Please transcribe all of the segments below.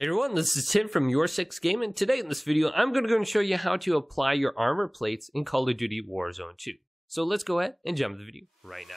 Hey everyone, this is Tim from Your Six Game, and today in this video, I'm going to go and show you how to apply your armor plates in Call of Duty Warzone 2. So let's go ahead and jump the video right now.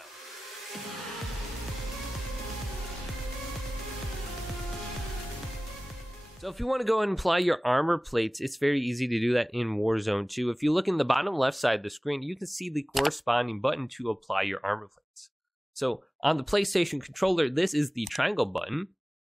So if you want to go and apply your armor plates, it's very easy to do that in Warzone 2. If you look in the bottom left side of the screen, you can see the corresponding button to apply your armor plates. So on the PlayStation controller, this is the triangle button.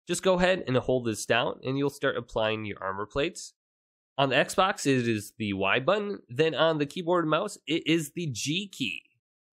Just go ahead and hold this down and you'll start applying your armor plates. On the Xbox, it is the Y button. Then on the keyboard and mouse, it is the G key.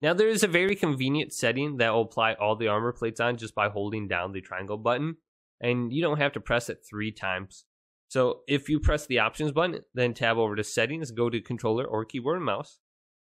Now there is a very convenient setting that will apply all the armor plates on just by holding down the triangle button. And you don't have to press it three times. So if you press the options button, then tab over to settings, go to controller or keyboard and mouse.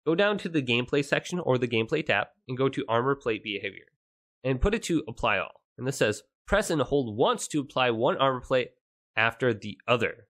Go down to the gameplay section or the gameplay tab and go to armor plate behavior and put it to apply all. And this says press and hold once to apply one armor plate after the other.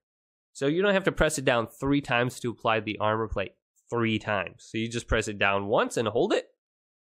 So you don't have to press it down three times to apply the armor plate three times. So you just press it down once and hold it,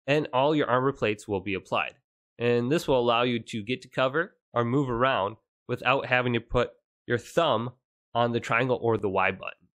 and all your armor plates will be applied. And this will allow you to get to cover or move around without having to put your thumb on the triangle or the Y button.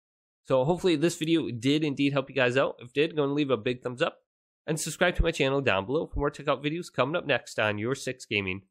So hopefully this video did indeed help you guys out. If did, go and leave a big thumbs up and subscribe to my channel down below for more tech out videos coming up next on Your Six Gaming